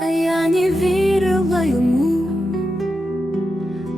а я не вірила йому,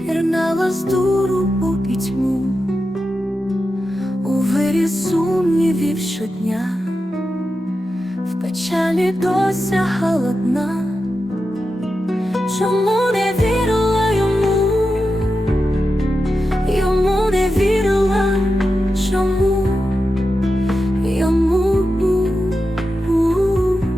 пірнала з дуру у пітьму, у вирі сумнівів щодня, в печалі досягала дна. Чому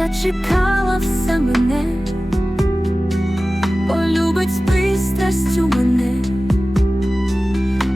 я чекала все мене, полюбить з пристрастю мене,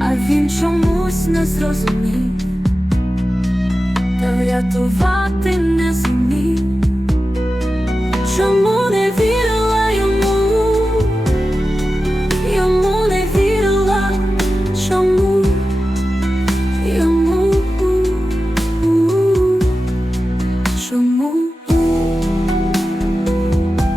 а він чомусь не зрозумів, та врятувати не зумів.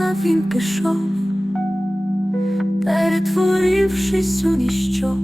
А він пішов, перетворившись у ніщо.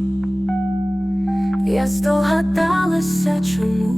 Я здогадалася чому,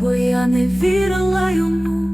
бо я не вірила йому.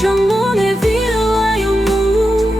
Чому не вірила йому?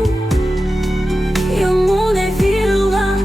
Йому не вірила,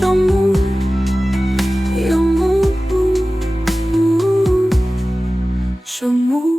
чому? Йому чому?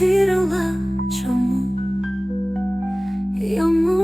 вірила чому йому.